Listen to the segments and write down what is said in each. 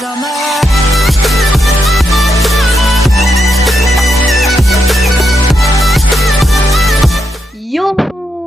Yo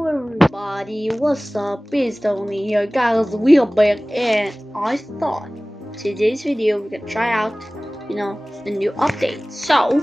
everybody, what's up? It's Tony here guys, we are back and I thought today's video we can try out, you know, the new update. So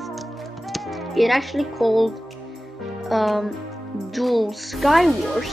it actually called um Duel Sky Wars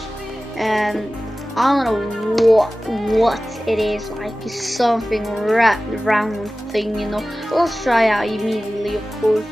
and I don't know what what it is like it's something ra round thing, you know. Let's try out immediately of course.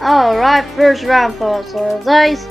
Alright, first round for us. So guys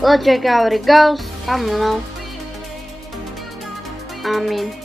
Let's check out how it goes. I don't know. I mean.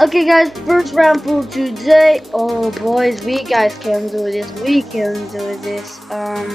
Okay, guys, first round for today. Oh, boys, we guys can do this. We can do this. Um,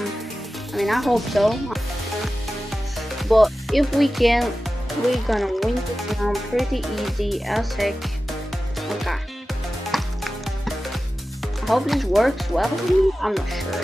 I mean, I hope so. But if we can, we're gonna win this round pretty easy as heck. Okay. I hope this works well. I'm not sure.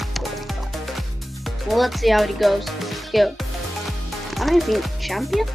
Well, let's see how it goes. Go. I don't think champion.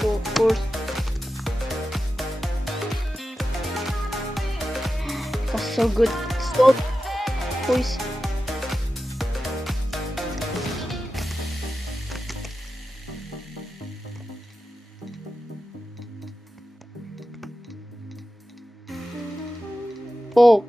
Cool, of course. That's so good. Stop, boys. Oh.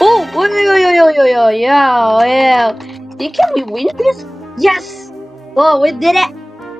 Oh, oh, yo, yo, yo, yo, yo, yeah. Did can we win this? Yes! Oh, we did it!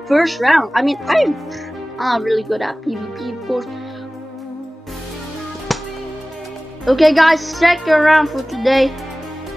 First round. I mean, I'm, I'm really good at PvP, of course. Okay, guys, second round for today.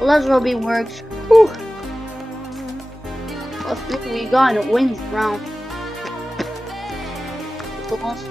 Let's hope it works. Whew. I think we gonna win this round. So let's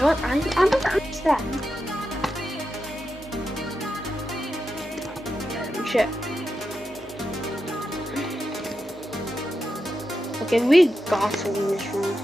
what? I, I don't understand. shit. Okay, we got to win this round.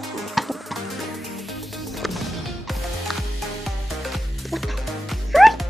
What the frick?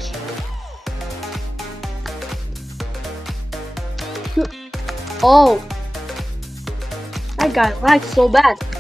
Oh. That guy lagged so bad.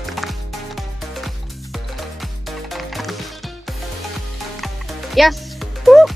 Yes. Woo.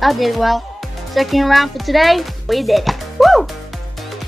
I did well. Second round for today, we did it. Woo!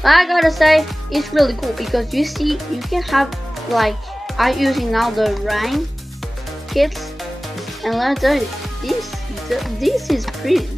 I gotta say, it's really cool because you see, you can have like, I'm using now the rank kits, and let's tell this, this is pretty,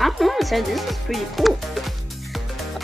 I'm gonna say this is pretty cool.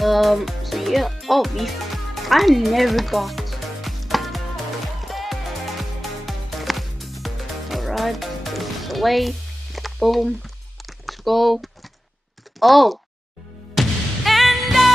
Um, so yeah, oh, beef. I never got. Alright, away, boom, let's go. Oh. And I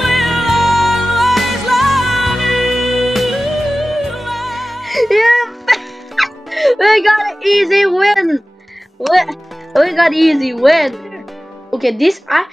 will always love you. Yeah. we got an easy win. We, we got easy win. Okay, this I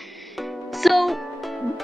so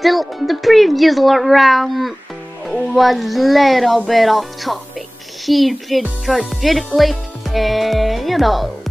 the the previous round was a little bit off topic. He did strategically and you know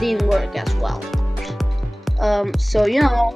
didn't work as well. Um so you know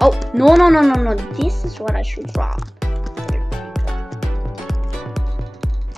oh no no no no no this is what i should drop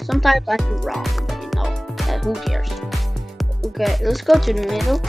sometimes i do wrong but you know uh, who cares? Okay let's go to the middle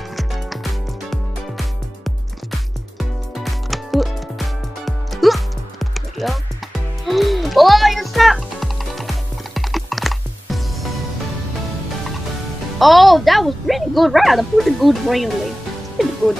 Oh, that was pretty good, right? That pretty good, really. Pretty good.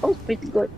That was pretty good.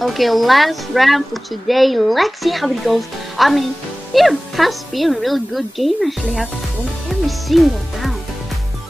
Okay, last round for today. Let's see how it goes. I mean, it has been a really good game. Actually, I've won every single round.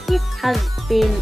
It has been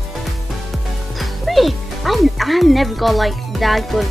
pretty. I I never got like that good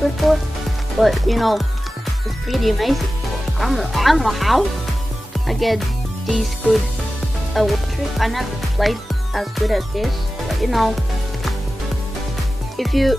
before, but you know, it's pretty amazing. I don't I don't know how I get these good a trick. I never played as good as this, but you know, if you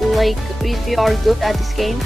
like, if you are good at this game,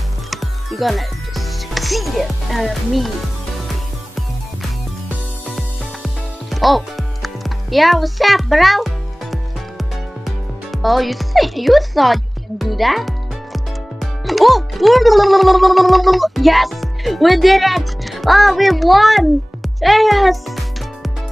you're gonna succeed. Uh, me. Oh, yeah, what's up, bro? Oh, you think you thought you can do that? Oh! Yes! We did it! Oh, we won! Yes!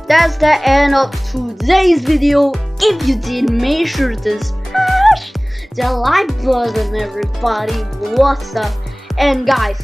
That's the end of today's video. If you did, make sure to smash the like button, everybody. What's up? And guys,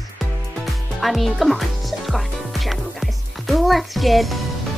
I mean, come on, subscribe to the channel, guys. Let's get,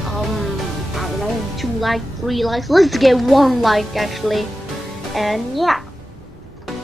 um, I don't know, two like, three likes. Let's get one like, actually. And yeah,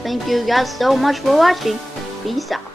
thank you guys so much for watching. Peace out.